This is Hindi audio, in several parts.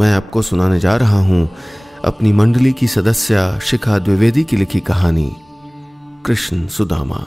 मैं आपको सुनाने जा रहा हूँ अपनी मंडली की सदस्य शिखा द्विवेदी की लिखी कहानी, कृष्ण सुदामा।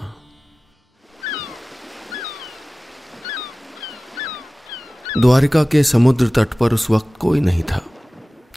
द्वारिका के समुद्र तट पर उस वक्त कोई नहीं था।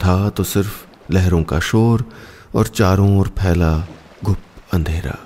था तो सिर्फ़ लहरों का शोर और चारों ओर फैला गुप अंधेरा।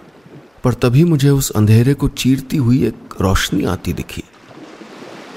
पर तभी मुझे उस अंधेरे को चीरती हुई एक रोशनी आती दिखी।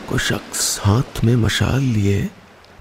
कोई शख्स हाथ में मशाल लिए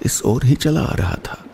इस ओर ही चला आ रहा था।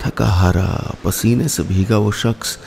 थका हारा, पसीने से भीगा वो शख्स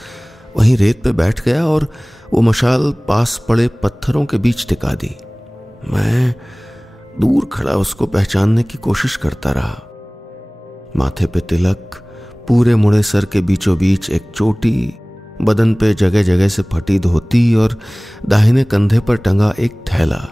वहीं रेत पे बैठ गया और वो मशाल पास पड़े पत्थरों के बीच टिका दी। मैं दूर खड़ा उसको पहचानने की कोशिश करता रहा। माथे पे तिलक, पूरे मुड़े सर के बीचों बीच एक चोटी, बदन पे जगह जगह से फटी धोती और दाहिने कंधे पर टंगा एक थैला।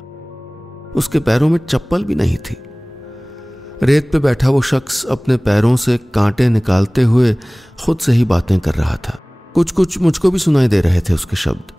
उसके पैरों में चप्पल भी नहीं थी। रेत पे बैठा वो शख्स अपने पैरों से कांटे निकालते हुए खुद से ही बातें कर रहा था। कुछ कुछ मुझको भी सुनाई दे रहे थे उसके शब्द।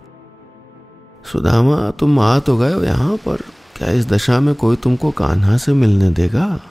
सुदामा, तुम आ तो गए हो यहाँ पर। क्या इस दशा में कोई तुमको कान्हा से मिलने देगा?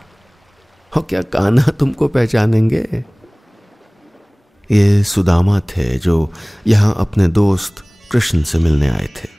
और क्या कान्हा तुमको पहचानेंगे? ये सुदामा थे जो यहाँ अपने दोस्त कृष्ण से मिलने आए थे।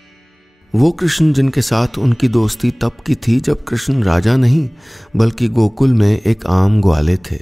वो कृष्ण जिनके साथ उनकी दोस्ती तब की थी जब कृष्ण राजा नहीं, बल्कि गोकुल में एक आम ग्वाले थे।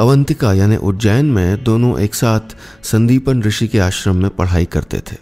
अवंतिका यानी उज्जैन में दोनों एक साथ संदीपन ऋषि के आश्रम में पढ़ाई करते थे।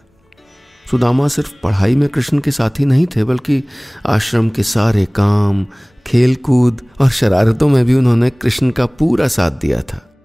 सुदामा सिर्फ़ पढ़ाई में कृष्ण के साथ ही नहीं थे, बल्कि आश्रम के सारे काम खेल कूद और शरारतों में भी उन्होंने कृष्ण का पूरा साथ दिया था।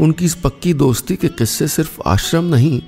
उनकी इस पक्की दोस्ती के किस्से सिर्फ़ आश्रम नहीं,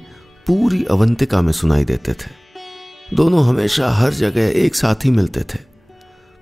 पूरी अवंतिका में सुनाई देते थे। दोनों हमेशा हर जगह एक साथ ही मिलते थे।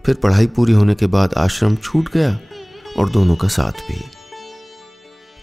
फिर पढ़ाई पूरी होने के बाद आश्रम छूट गया और दोनों का साथ भी।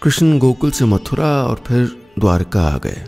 कृष्ण गोकुल से मथुरा और फिर द्वारका आ गए।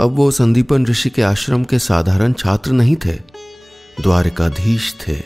अब वो संदीपन ऋषि के आश्रम के साधारण छात्र नहीं थे। द्वारिकाधीश थे।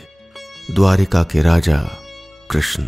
द्वारिका के राजा कृष्ण।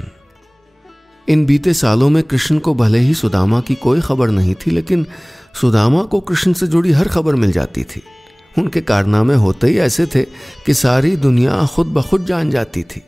इन बीते सालों में कृष्ण को भले ही सुदामा की कोई खबर नहीं थी, लेकिन सुदामा को कृष्ण से जुड़ी हर खबर मिल जाती थी। उनके कारनामे होते ही ऐसे थे कि सारी दुनिया खुद ब खुद जान जाती थी।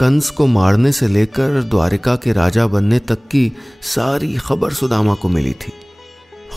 कंस को मारने से लेकर द्वारिका के राजा बनने तक की सारी खबर सुदामा को मिली थी।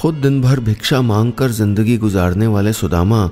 खुद दिन भर भिक्षा मांगकर ज़िंदगी गुजारने वाले सुदामा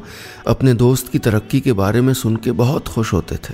अपने दोस्त की तरक्की के बारे में सुन के बहुत खुश होते थे।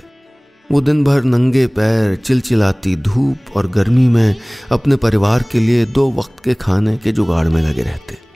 वो दिन भर नंगे पैर, चिलचिलाती धूप और गर्मी में अपने परिवार के लिए दो वक्त के खाने के जुगाड़ में लगे रहते।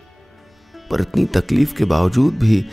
पर इतनी तकलीफ़ के बावजूद भी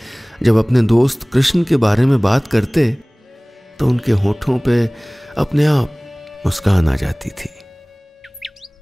जब अपने दोस्त कृष्ण के बारे में बात करते तो उनके होठों पे अपने आप मुस्कान आ जाती थी।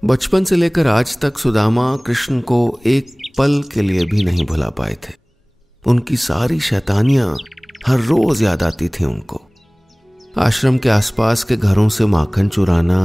बचपन से लेकर आज तक सुदामा कृष्ण को एक पल के लिए भी नहीं भुला पाए थे। उनकी सारी शैतानियाँ हर रोज याद आती थी उनको। आश्रम के आसपास के घरों से माखन चुराना,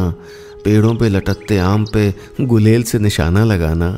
पेड़ों पे लटकते आम पे गुलेल से निशाना लगाना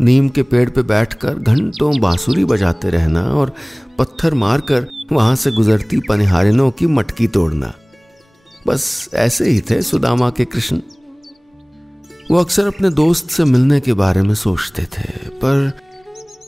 नीम के पेड़ पे बैठकर घंटों बांसुरी बजाते रहना और पत्थर मारकर वहाँ से गुजरती पनिहारिनों की मटकी तोड़ना। बस ऐसे ही थे सुदामा के कृष्ण। वो अक्सर अपने दोस्त से मिलने के बारे में सोचते थे, पर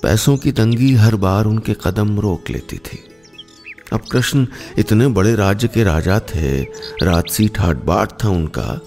पैसों की तंगी हर बार उनके कदम रोक लेती थी। अब कृष्ण इतने बड़े राज्य के राजा थे राजसी ठाट बाट था उनका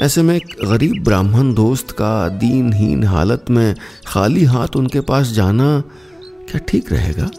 ऐसे में एक गरीब ब्राह्मण दोस्त का दीनहीन हालत में खाली हाथ उनके पास जाना क्या ठीक रहेगा?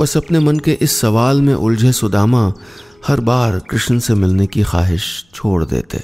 बस अपने मन के इस सवाल में उलझे सुदामा हर बार कृष्ण से मिलने की ख्वाहिश छोड़ देते।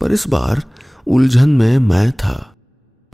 पर इस बार उलझन में मैं था।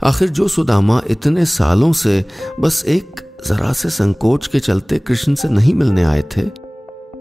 आखिर जो सुदामा इतने सालों से बस एक जरा से संकोच के चलते कृष्ण से नहीं मिलने आए थे,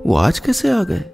वो आज कैसे आ गए?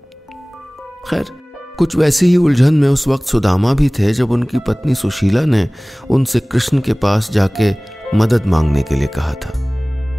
खैर कुछ वैसी ही उलझन में उस वक्त सुदामा भी थे जब उनकी पत्नी सुशीला ने उनसे कृष्ण के पास जाके मदद मांगने के लिए कहा था।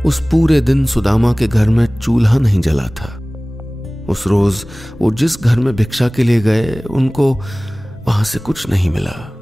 उस पूरे दिन सुदामा के घर में चूल्हा नहीं जला था। उस रोज वो जिस घर में भिक्षा के लिए गए, उनको वहाँ से कुछ नहीं मिला।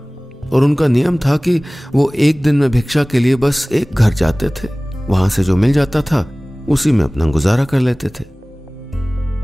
और उनका नियम था कि वो एक दिन में भिक्षा के लिए बस एक घर जाते थे। वहाँ से जो मिल जाता था, उसी में अपना गुजारा कर लेते थे।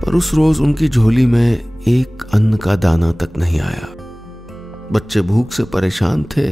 पर उस रोज उनकी झोली में एक अन्न का दाना तक नहीं आया। बच्चे भूख से परेशान थे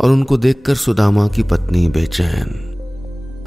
और उनको देखकर सुदामा की पत्नी बेचैन।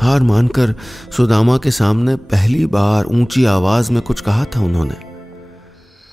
हार मानकर सुदामा के सामने पहली बार ऊँची आवाज़ में कुछ कहा था उन्होंने।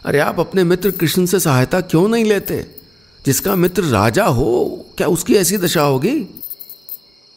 अरे आप अपने मित्र कृष्ण से सहायता क्यों नहीं लेते? जिसका मित्र राजा हो, क्या उसकी ऐसी दशा होगी?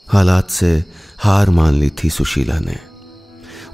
हालात से हार मान ली थी सुशीला ने।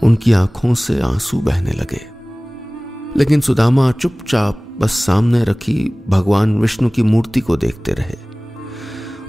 उनकी आँखों से आँसू बहने लगे। लेकिन सुदामा चुपचाप बस सामने रखी भगवान विष्णु की मूर्ति को देखते रहे।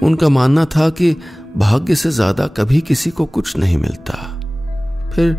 उनका मानना था कि भाग्य से ज़्यादा कभी किसी को कुछ नहीं मिलता। फिर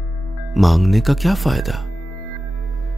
मांगने का क्या फ़ायदा?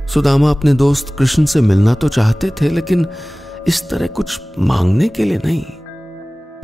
सुदामा अपने दोस्त कृष्ण से मिलना तो चाहते थे, लेकिन इस तरह कुछ मांगने के लिए नहीं।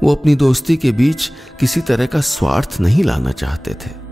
वो अपनी दोस्ती के बीच किसी तरह का स्वार्थ नहीं लाना चाहते थे।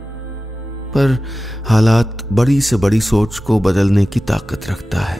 पर हालात बड़ी से बड़ी सोच को बदलने की ताकत रखता है।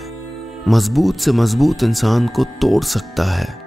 मज़बूत से मज़बूत इंसान को तोड़ सकता है।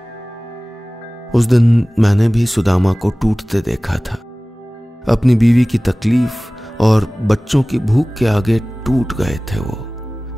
उस दिन मैंने भी सुदामा को टूटते देखा था। अपनी बीवी की तकलीफ़ और बच्चों की भूख के आगे टूट गए थे वो।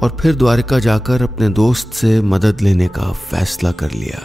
और फिर द्वारिका जाकर अपने दोस्त से मदद लेने का फैसला कर लिया।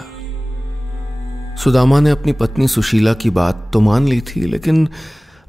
सुदामा ने अपनी पत्नी सुशीला की बात तो मान ली थी, लेकिन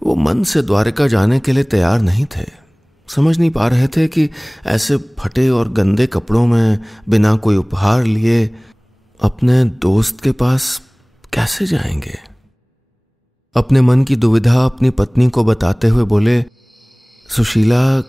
वो मन से द्वारिका जाने के लिए तैयार नहीं थे। समझ नहीं पा रहे थे कि ऐसे फटे और गंदे कपड़ों में बिना कोई उपहार लिए अपने दोस्त के पास कैसे जाएँगे? अपने मन की दुविधा अपनी पत्नी को बताते हुए बोले, सुशीला,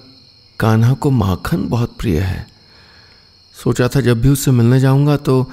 कान्हा को माखन बहुत प्रिय है। सोचा था जब भी उससे मिलने जाऊँगा तो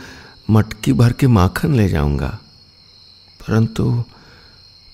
मटकी भर के माखन ले जाऊँगा। परंतु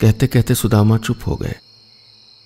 कहते कहते सुदामा चुप हो गए।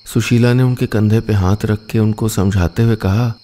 सुशीला ने उनके कंधे पे हाथ रख के उनको समझाते हुए कहा,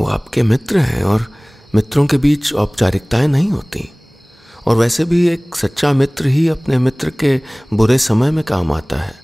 वो आपके मित्र हैं और मित्रों के बीच औपचारिकताएँ नहीं होती। और वैसे भी एक सच्चा मित्र ही अपने मित्र के बुरे समय में काम आता है।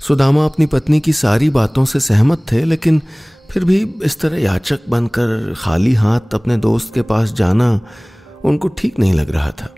सुदामा अपनी पत्नी की सारी बातों से सहमत थे, लेकिन फिर भी इस तरह याचक बनकर खाली हाथ अपने दोस्त के पास जाना उनको ठीक नहीं लग रहा था।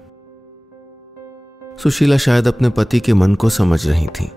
सुशीला शायद अपने पति के मन को समझ रही थी।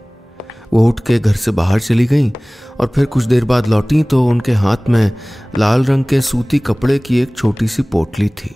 वो उठ के घर से बाहर चली गई और फिर कुछ देर बाद लौटी तो उनके हाथ में लाल रंग के सूती कपड़े की एक छोटी सी पोटली थी।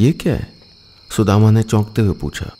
ये क्या है? सुदामा ने चौंकते हुए पूछा।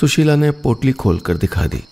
सुशीला ने पोटली खोलकर दिखा दी।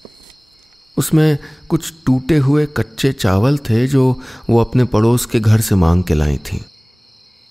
उसमें कुछ टूटे हुए कच्चे चावल थे जो वो अपने पड़ोस के घर से मांग के लाई थी।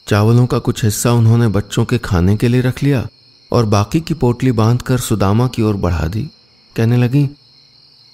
चावलों का कुछ हिस्सा उन्होंने बच्चों के खाने के लिए रख लिया और बाकी की पोटली बांधकर सुदामा की ओर बढ़ा दी। कहने लगी,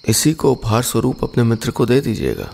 इसी को उपहार स्वरूप अपने मित्र को दे दीजिएगा।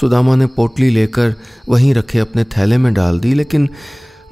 सुदामा ने पोटली लेकर वहीं रखे अपने थैले में डाल दी, लेकिन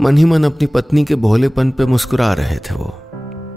मन ही मन अपनी पत्नी के भोलेपन पे मुस्कुरा रहे थे वो।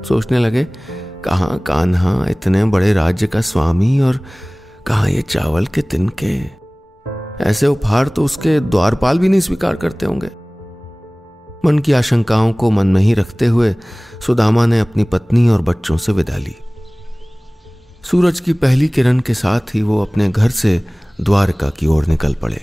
सोचने लगे, कहाँ कान्हा इतने बड़े राज्य का स्वामी और कहा ये चावल के तिनके? ऐसे उपहार तो उसके द्वारपाल भी नहीं स्वीकार करते होंगे। मन की आशंकाओं को मन में ही रखते हुए सुदामा ने अपनी पत्नी और बच्चों से विदा ली। सूरज की पहली किरण के साथ ही वो अपने घर से द्वारका की ओर निकल पड़े।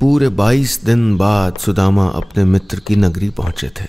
पूरे 22 दिन बाद सुदामा अपने मित्र की नगरी पहुँचे थे।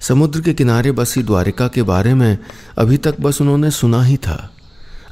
समुद्र के किनारे बसी द्वारिका के बारे में अभी तक बस उन्होंने सुना ही था।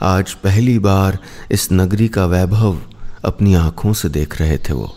आज पहली बार इस नगरी का वैभव अपनी आँखों से देख रहे थे वो।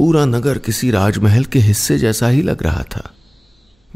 पूरा नगर किसी राजमहल के हिस्से जैसा ही लग रहा था।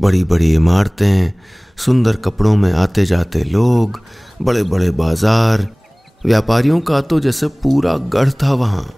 बड़ी बड़ी इमारतें, सुंदर कपड़ों में आते जाते लोग बड़े बड़े बाज़ार, व्यापारियों का तो जैसे पूरा गढ़ था वहाँ।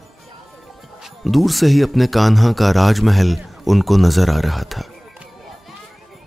दूर से ही अपने कान्हा का राजमहल उनको नज़र आ रहा था।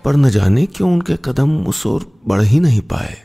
पर न जाने क्यों उनके कदम उस ओर बढ़ ही नहीं पाए।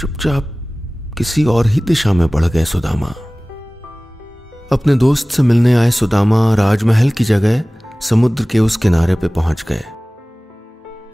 चुपचाप किसी और ही दिशा में बढ़ गए सुदामा। अपने दोस्त से मिलने आए सुदामा राजमहल की जगह समुद्र के उस किनारे पे पहुँच गए।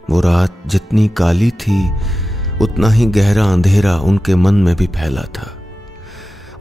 वो रात जितनी काली थी, उतना ही गहरा अंधेरा उनके मन में भी फैला था।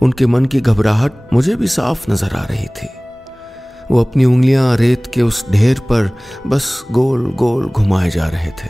उनके मन की घबराहट मुझे भी साफ़ नज़र आ रही थी। वो अपनी उंगलियाँ रेत के उस ढेर पर बस गोल गोल घुमाए जा रहे थे।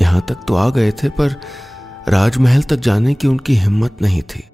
यहाँ तक तो आ गए थे, पर राजमहल तक जाने की उनकी हिम्मत नहीं थी।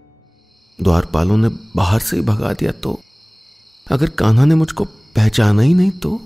द्वारपालों ने बाहर से ही भगा दिया तो अगर कान्हा ने मुझको पहचाना ही नहीं तो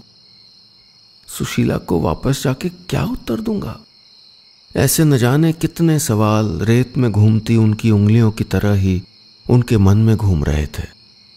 सुशीला को वापस जाके क्या उत्तर दूँगा? ऐसे न जाने कितने सवाल रेत में घूमती उनकी उंगलियों की तरह ही उनके मन में घूम रहे थे।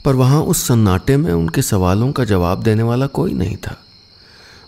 पर वहाँ उस सन्नाटे में उनके सवालों का जवाब देने वाला कोई नहीं था।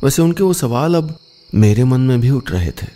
वैसे उनके वो सवाल अब मेरे मन में भी उठ रहे थे।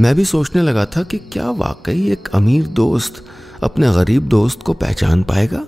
मैं भी सोचने लगा था कि क्या वाकई एक अमीर दोस्त अपने गरीब दोस्त को पहचान पाएगा?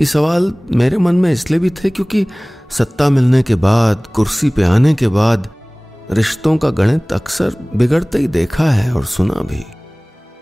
ये सवाल मेरे मन में इसलिए भी थे क्योंकि सत्ता मिलने के बाद, कुर्सी पे आने के बाद, रिश्तों का गणित अक्सर बिगड़ते ही देखा है और सुना भी।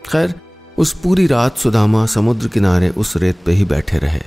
खैर, उस पूरी रात सुदामा समुद्र किनारे उस रेत पे ही बैठे रहे।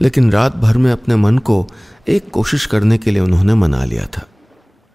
लेकिन रात भर में अपने मन को एक कोशिश करने के लिए उन्होंने मना लिया था।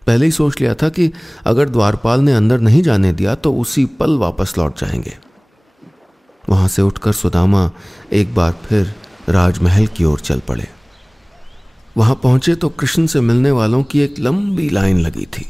पहले ही सोच लिया था कि अगर द्वारपाल ने अंदर नहीं जाने दिया तो उसी पल वापस लौट जाएँगे। वहाँ से उठकर सुदामा एक बार फिर राजमहल की ओर चल पड़े। वहाँ पहुँचे तो कृष्ण से मिलने वालों की एक लंबी लाइन लगी थी।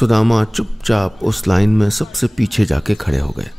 सुदामा चुपचाप उस लाइन में सबसे पीछे जाके खड़े हो गए।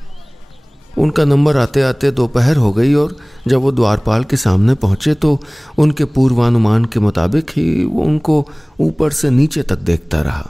उनका नंबर आते आते दोपहर हो गई और जब वो द्वारपाल के सामने पहुँचे तो उनके पूर्वानुमान के मुताबिक ही वो उनको ऊपर से नीचे तक देखता रहा।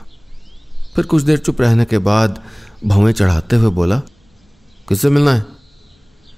फिर कुछ देर चुप रहने के बाद भवें चढ़ाते हुए बोला, किससे मिलना है?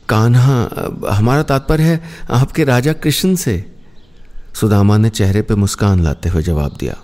कान्हा हमारा तात्पर्य है आपके राजा कृष्ण से। सुदामा ने चेहरे पर मुस्कान लाते हुए जवाब दिया।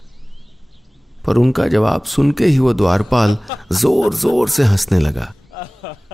पर उनका जवाब सुन के ही वो द्वारपाल ज़ोर ज़ोर से हंसने लगा।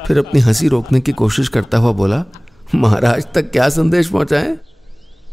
फिर अपनी हँसी रोकने की कोशिश करता हुआ बोला, महाराज तक क्या संदेश पहुँचा है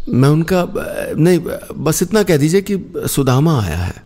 मैं उनका, नहीं, बस इतना कह दीजिए कि सुदामा आया है।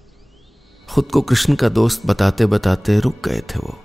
खुद को कृष्ण का दोस्त बताते बताते रुक गए थे वो।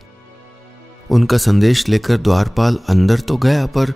उनका संदेश लेकर द्वारपाल अंदर तो गया, पर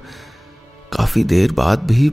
काफ़ी देर बाद भी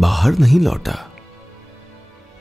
बाहर नहीं लौटा।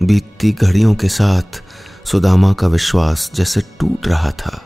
बीतती घड़ियों के साथ सुदामा का विश्वास जैसे टूट रहा था।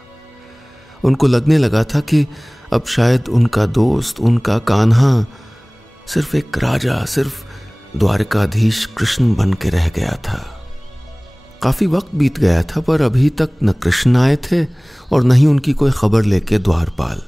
उनको लगने लगा था कि अब शायद उनका दोस्त, उनका कान्हा, सिर्फ़ एक राजा, सिर्फ़ द्वारकाधीश कृष्ण बन के रह गया था। काफ़ी वक्त बीत गया था, पर अभी तक न कृष्ण आए थे और न ही उनकी कोई खबर लेके द्वारपाल।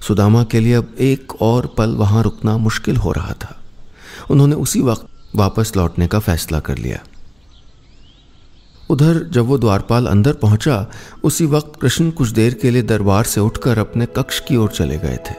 सुदामा के लिए अब एक और पल वहाँ रुकना मुश्किल हो रहा था। उन्होंने उसी वक्त वापस लौटने का फैसला कर लिया। उधर जब वो द्वारपाल अंदर पहुँचा, उसी वक्त कृष्ण कुछ देर के लिए दरबार से उठकर अपने कक्ष की ओर चले गए थे।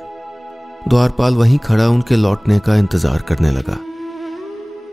द्वारपाल वहीं खड़ा उनके लौटने का इंतज़ार करने लगा।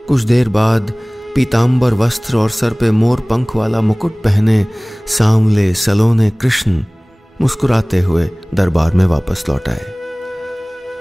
कुछ देर बाद पीताम्बर वस्त्र और सर पे मोर पंख वाला मुकुट पहने सांवले सलोने कृष्ण मुस्कुराते हुए दरबार में वापस लौट आए।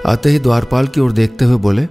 आते ही द्वारपाल की ओर देखते हुए बोले,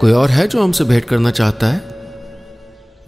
कोई और है जो हमसे भेंट करना चाहता है?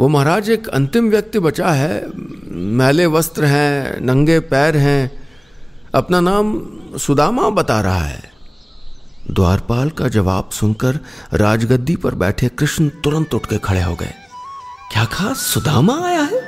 वो महाराज, एक अंतिम व्यक्ति बचा है। मैले वस्त्र हैं, नंगे पैर हैं। अपना नाम सुदामा बता रहा है। द्वारपाल का जवाब सुनकर राजगद्दी पर बैठे कृष्ण तुरंत उठ के खड़े हो गए। क्या खास सुदामा आया है?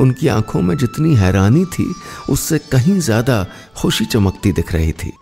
उनकी आँखों में जितनी हैरानी थी, उससे कहीं ज़्यादा खुशी चमकती दिख रही थी।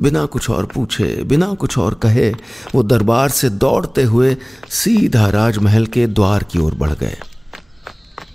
बिना कुछ और पूछे, बिना कुछ और कहे, वो दरबार से दौड़ते हुए सीधा राजमहल के द्वार की ओर बढ़ गए।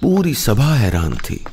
पूरी सभा हैरान थी।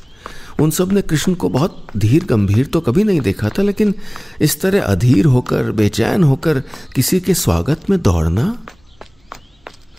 उन सबने कृष्ण को बहुत धीर गंभीर तो कभी नहीं देखा था, लेकिन इस तरह अधीर होकर, बेचैन होकर किसी के स्वागत में दौड़ना?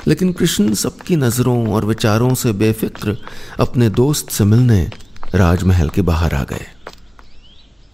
लेकिन कृष्ण सबकी नज़रों और विचारों से बेफिक्र अपने दोस्त से मिलने राजमहल के बाहर आ गए।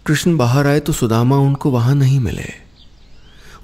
कृष्ण बाहर आए तो सुदामा उनको वहाँ नहीं मिले।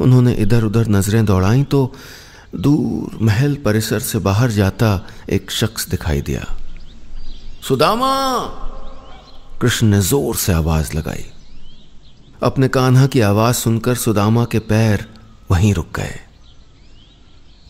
उन्होंने इधर उधर नज़रें दौड़ाई तो दूर महल परिसर से बाहर जाता एक शख्स दिखाई दिया। सुदामा! कृष्ण ने ज़ोर से आवाज़ लगाई। अपने कान्हा की आवाज़ सुनकर सुदामा के पैर वहीं रुक गए।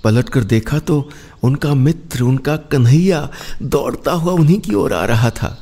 पलटकर देखा तो उनका मित्र, उनका कन्हैया दौड़ता हुआ उन्हीं की ओर आ रहा था।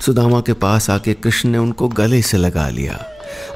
सुदामा के पास आके कृष्ण ने उनको गले से लगा लिया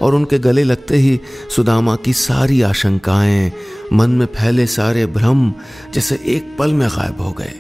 और उनके गले लगते ही सुदामा की सारी आशंकाएँ मन में फैले सारे भ्रम जैसे एक पल में गायब हो गए।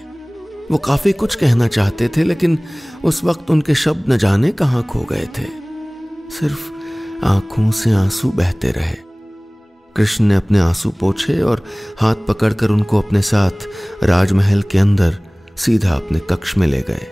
वो काफ़ी कुछ कहना चाहते थे, लेकिन उस वक्त उनके शब्द न जाने कहाँ खो गए थे। सिर्फ़ आँखों से आँसू बहते रहे। कृष्ण ने अपने आँसू पोछे और हाथ पकड़कर उनको अपने साथ राजमहल के अंदर सीधा अपने कक्ष में ले गए।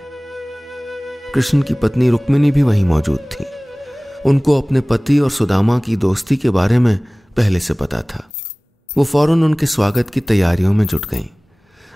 कृष्ण की पत्नी रुक्मिणी भी वहीं मौजूद थी। उनको अपने पति और सुदामा की दोस्ती के बारे में पहले से पता था। वो फ़ौरन उनके स्वागत की तैयारियों में जुट गईं।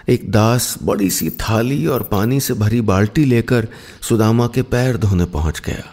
एक दास बड़ी सी थाली और पानी से भरी बाल्टी लेकर सुदामा के पैर धोने पहुँच गया।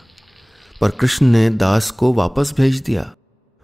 पर कृष्ण ने दास को वापस भेज दिया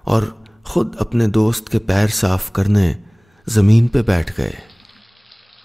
और खुद अपने दोस्त के पैर साफ़ करने ज़मीन पे बैठ गए।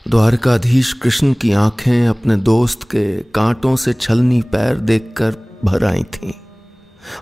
द्वारकाधीश कृष्ण की आँखें अपने दोस्त के कांटों से छलनी पैर देखकर भर आई थीं।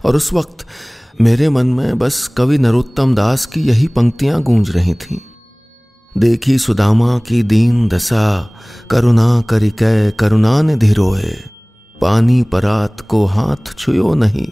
और उस वक्त मेरे मन में बस कवि नरोत्तम दास की यही पंक्तियाँ गूंज रही थीं। देखी सुदामा की दीन दशा, करुणा करी कै करुणा ने धीरोए पानी परात को हाथ छुयो नहीं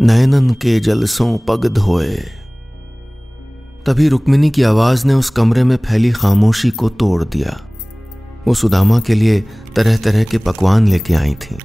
नैनन के जलसों पग धोए। तभी रुक्मिनी की आवाज़ ने उस कमरे में फैली खामोशी को तोड़ दिया। वो सुदामा के लिए तरह तरह के पकवान लेके आई थी।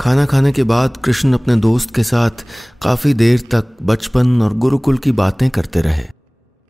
खाना खाने के बाद कृष्ण अपने दोस्त के साथ काफ़ी देर तक बचपन और गुरुकुल की बातें करते रहे।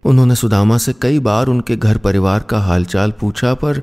उन्होंने सुदामा से कई बार उनके घर परिवार का हालचाल पूछा, पर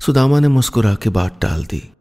सुदामा ने मुस्कुरा के बात टाल दी।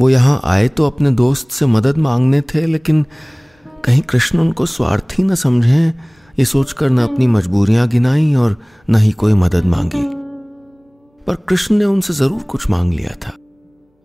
वो यहाँ आए तो अपने दोस्त से मदद मांगने थे, लेकिन कहीं कृष्ण उनको स्वार्थी न समझे, ये सोचकर न अपनी मजबूरियाँ गिनाई और न ही कोई मदद मांगी। पर कृष्ण ने उनसे ज़रूर कुछ मांग लिया था।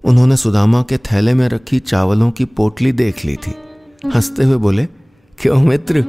उन्होंने सुदामा के थैले में रखी चावलों की पोटली देख ली थी। हँसते हुए बोले, क्यों मित्र?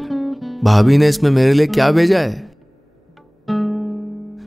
भाभी ने इसमें मेरे लिए क्या भेजा है?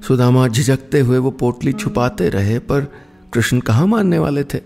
सुदामा झिझकते हुए वो पोटली छुपाते रहे, पर कृष्ण कहाँ मानने वाले थे?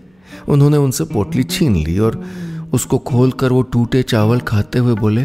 उन्होंने उनसे पोटली छीन ली और उसको खोलकर वो टूटे चावल खाते हुए बोले,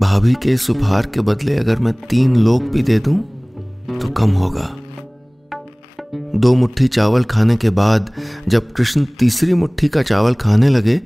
भाभी के सुफार के बदले अगर मैं तीन लोग भी दे दूँ तो कम होगा। दो मुट्ठी चावल खाने के बाद जब कृष्ण तीसरी मुट्ठी का चावल खाने लगे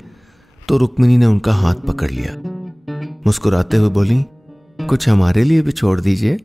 तो रुक्मिणी ने उनका हाथ पकड़ लिया। मुस्कुराते हुए बोली, कुछ हमारे लिए भी छोड़ दीजिए।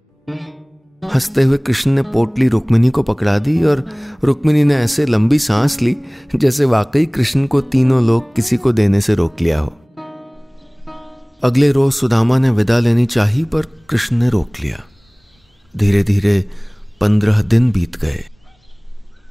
हँसते हुए कृष्ण ने पोटली रुक्मिणी को पकड़ा दी और रुक्मिणी ने ऐसे लंबी सांस ली, जैसे वाकई कृष्ण को तीनों लोग किसी को देने से रोक लिया हो। अगले रोज सुदामा ने विदा लेनी चाही, पर कृष्ण ने रोक लिया। धीरे धीरे पंद्रह दिन बीत गए।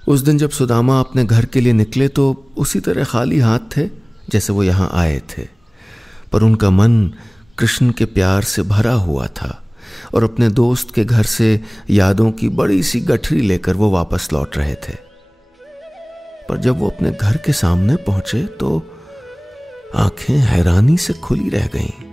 उस दिन जब सुदामा अपने घर के लिए निकले तो उसी तरह खाली हाथ थे, जैसे वो यहाँ आए थे। पर उनका मन कृष्ण के प्यार से भरा हुआ था और अपने दोस्त के घर से यादों की बड़ी सी गठरी लेकर वो वापस लौट रहे थे। पर जब वो अपने घर के सामने पहुँचे तो आँखें हैरानी से खुली रह गईं।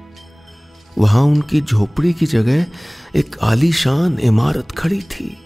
वहाँ उनकी झोपड़ी की जगह एक आलीशान इमारत खड़ी थी।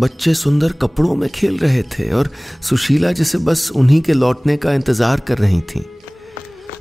बच्चे सुंदर कपड़ों में खेल रहे थे और सुशीला जिसे बस उन्हीं के लौटने का इंतज़ार कर रही थी।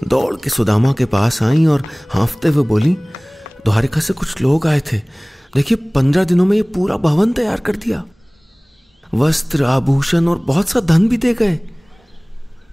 दौड़ के सुदामा के पास आई और हाफते हुए बोली, द्वारिका से कुछ लोग आए थे। देखिए, पंद्रह दिनों में ये पूरा भवन तैयार कर दिया। वस्त्र, आभूषण और बहुत सा धन भी दे गए।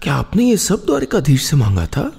क्या आपने ये सब द्वारिकाधीश से मांगा था?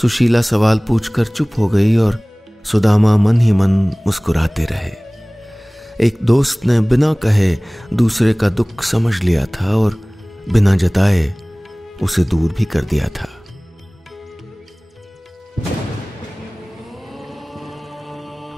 सुशीला सवाल पूछकर चुप हो गई और सुदामा मन ही मन मुस्कुराते रहे। एक दोस्त ने बिना कहे दूसरे का दुख समझ लिया था और बिना जताए उसे दूर भी कर दिया था।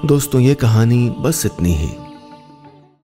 दोस्तों ये कहानी बस इतनी ही।